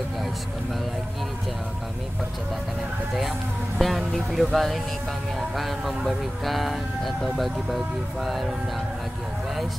Halo guys, kembali lagi di channel kami percetakan RPT ya. Dan di video kali ini kami akan memberikan atau bagi-bagi file undang lagi ya guys.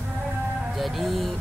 Jadi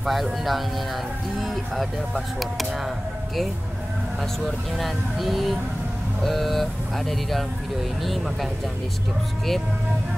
file undangnya nanti ada passwordnya Oke? Passwordnya nanti eh, ada di dalam video ini makanya jangan di skip skip.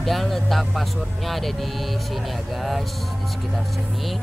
Dan letak passwordnya ada di sini ya guys di sekitar sini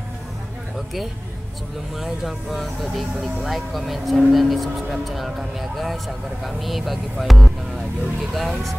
oke sebelum mulai jangan lupa untuk di klik like comment share dan di subscribe channel kami ya guys agar kami bagi file undang lagi. Oke guys.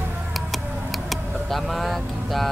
Pertama kita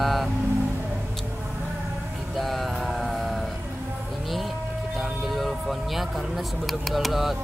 kita ini kita ambil dulu fontnya karena sebelum download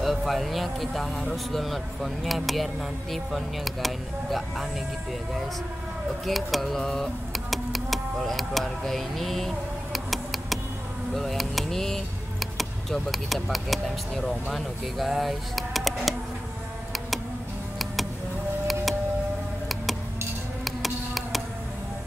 uh, filenya kita harus download fontnya biar nanti fontnya gak, gak aneh gitu ya guys. Oke kalau kalau yang keluarga ini kalau yang ini coba kita pakai Times New Roman oke guys.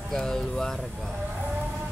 Keluarga.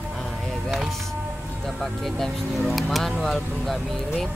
Nah ya guys. Kita pakai Times New Roman walaupun gak mirip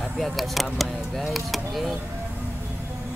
tapi agak sama ya guys. Oke.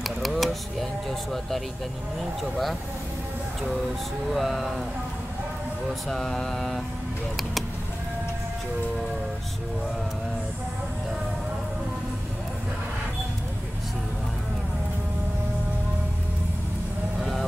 Terus yang Joshua tarikan ini coba. Joshua Gosa. Ya gini Joshua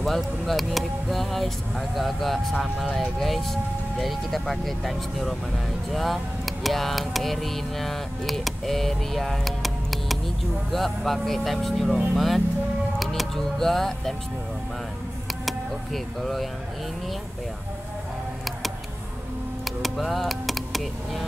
walaupun nggak mirip guys agak-agak sama lah ya guys. Jadi kita pakai Times New Roman aja. Yang Erina Eriani ini juga pakai Times New Roman. Ini juga Times New Roman. Oke kalau yang ini apa ya? Hmm, coba kayaknya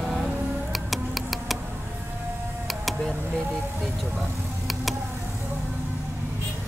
Bernadette coba.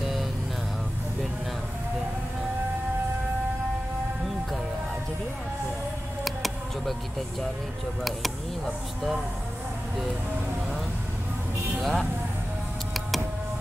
Tenang benang benang enggak ya jadi apa ya. Coba kita cari coba ini lobster dengan enggak.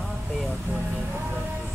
Apa ya punya berarti?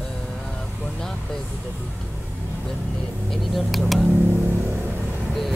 Eh akun apa ya kita bikin. Bernet editor coba ke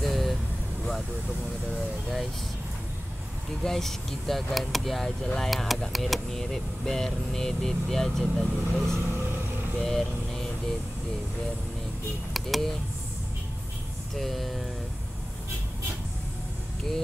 ke waduh tunggu dulu ya guys. Oke guys kita ganti aja lah yang agak mirip-mirip. Bernadette aja tadi guys. Bernadette ke oke.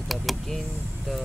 Kita bikin ke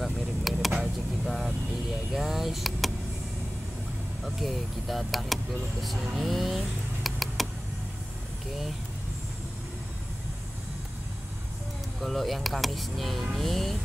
agak mirip-mirip aja kita pilih ya guys. Oke kita tarik dulu ke sini. Oke. Kalau yang kamisnya ini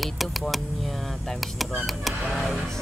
itu fontnya Times New Roman ya guys.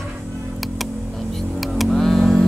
Times New Roman.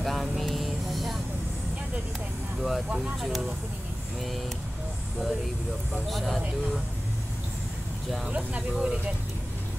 Kamis 27 Mei 2021 jam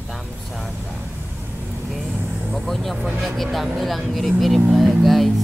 Tamsaka oke pokoknya fontnya kita ambil yang mirip-mirip lah ya guys.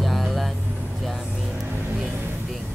Jalan jamin ginting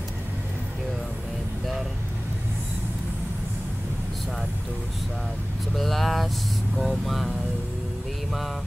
kilometer satu sebelas koma lima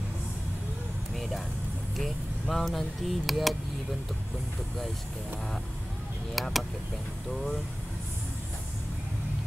Medan. Oke mau nanti dia dibentuk-bentuk guys kayak ini ya pakai pentul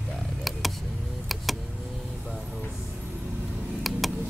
kita dari sini ke sini baru bikin ke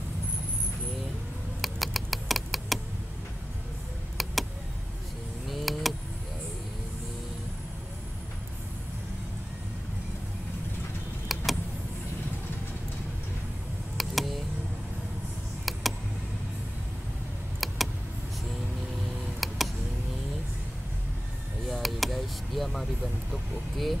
mau dibentuk oke.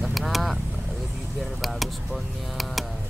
Karena lebih biar bagus fontnya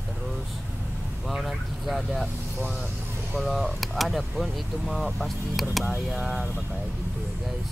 terus mau nanti gak ada kalau ada pun itu mau pasti berbayar kayak gitu ya guys.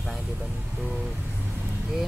Makanya dibentuk oke.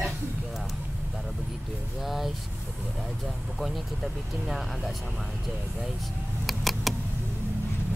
Oke lah taruh begitu ya guys. Kita lihat aja. Pokoknya kita bikin yang agak sama aja ya guys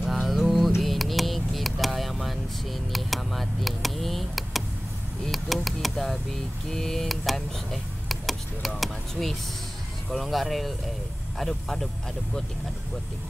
lalu ini kita yang man sini hamat ini itu kita bikin times eh times di Roman Swiss. Kalau nggak real eh aduk aduk aduk gotik aduk gotik.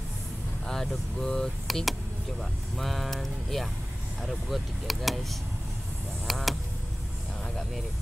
Aduk gotik coba. Man ya aduk gotik ya guys. Nah yang agak mirip.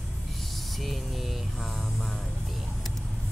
Sini hamati.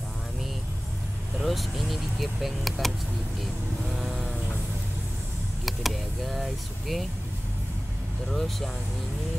Kami terus ini dikepengkan sedikit. Nah, gitu deh guys. Oke. Okay? terus yang ini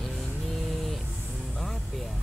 ini hmm, apa ya?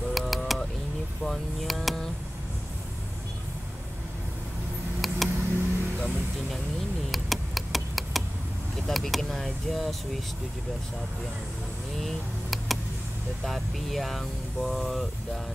Kalau ini fontnya gak mungkin yang ini. Kita bikin aja Swiss 721 yang ini tetapi yang bold dan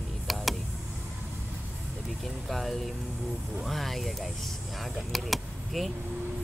bikin kalim bubu. Ah ya guys. Yang agak mirip. Oke. Okay?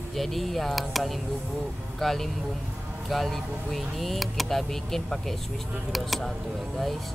jadi yang kalim bubu kalim bum kali bubu ini kita bikin pakai Swiss 721 ya guys.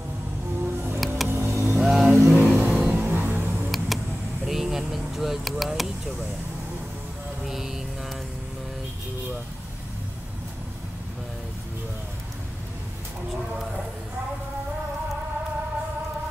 Lalu ringan menjual-juai coba ya. Ringan menjual menjual jual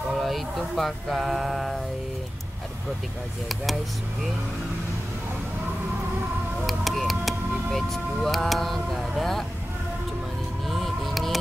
kalau itu pakai gotik aja guys oke okay? oke di page 2 nggak ada cuman ini ini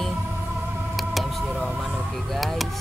di roman oke okay, guys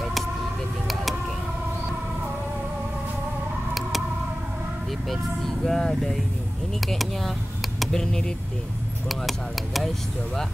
page 3 tinggal oke okay. di page 3 ada ini ini kayaknya Bernadette kalau nggak salah guys coba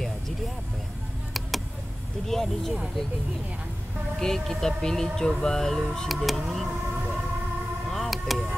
ya? Jadi apa ya? Jadi ada juga kayak gini. oke kita pilih coba Lucida ini. Enggak. Apa ya?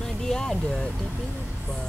Tadi ada tapi lupa.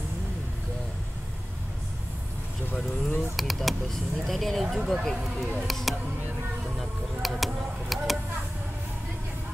Enggak. Coba dulu kita ke sini. Tadi ada juga kayak gitu ya tenaga kerja tenaga kerja.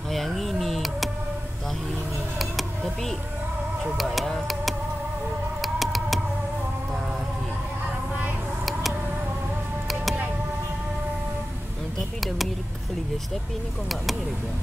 Nah yang ini. Tahi ini. Tapi coba ya guys tapi ini kok nggak mirip ya?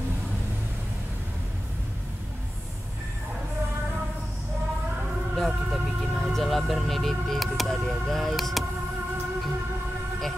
Udah kita bikin aja lah Bernadette itu tadi ya guys. Eh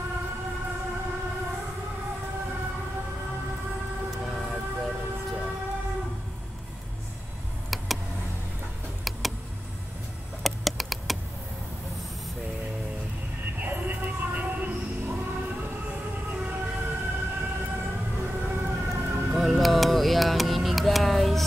kalau yang ini guys.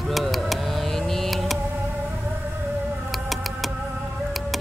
Bro eh, ini.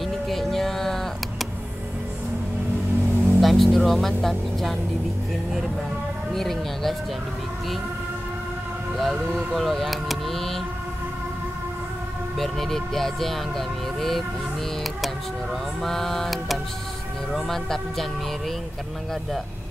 Ini kayaknya Times New Roman tapi jangan dibikin miring miring ya guys. Jangan dibikin. Lalu kalau yang ini Bernadette aja yang agak mirip. Ini Times New Roman Times New Roman tapi jangan miring karena nggak ada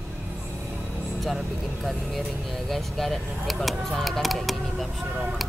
cara bikin miringnya guys. Gak nanti kalau misalnya kan kayak gini New Roman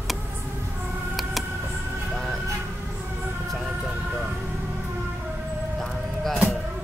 nah, misalnya contoh tanggal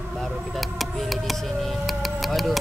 baru kita pilih di sini. Waduh.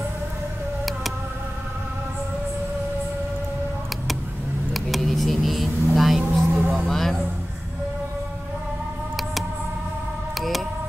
Kita pilih di sini Times New Roman. Oke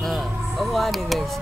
nah oh ada guys?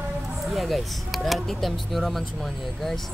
Iya guys. Berarti Times New Roman semuanya ya guys.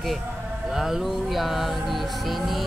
Oke lalu yang di sini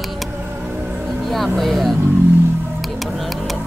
ini apa ya? Kayak pernah lihat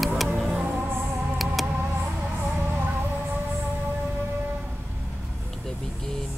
kita bikin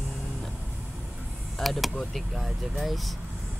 ada gotik aja guys.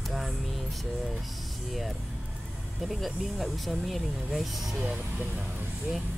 Kami share tapi nggak dia nggak bisa miring ya guys. Share benar oke oke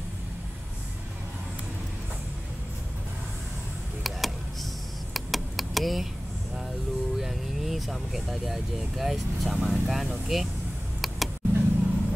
oke? Lalu yang ini sama kayak tadi aja ya guys. Disamakan oke? Okay?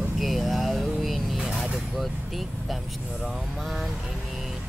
oke okay, lalu ini ada gotik times new roman. Ini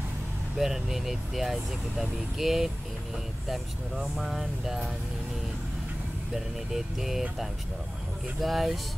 Bernadette aja kita bikin. Ini times new roman dan ini Bernadette times new roman. Oke okay, guys.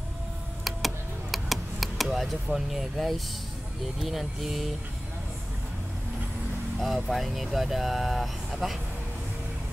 Itu aja fontnya ya guys. Jadi nanti uh, filenya itu ada apa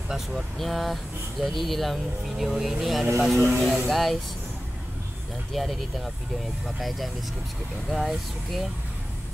passwordnya. Jadi di dalam video ini ada passwordnya guys. Nanti ada di tengah videonya makanya jangan di skip skip ya guys. Oke. Okay?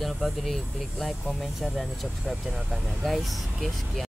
jangan lupa di klik like comment share dan subscribe channel kami ya guys. Oke okay, sekian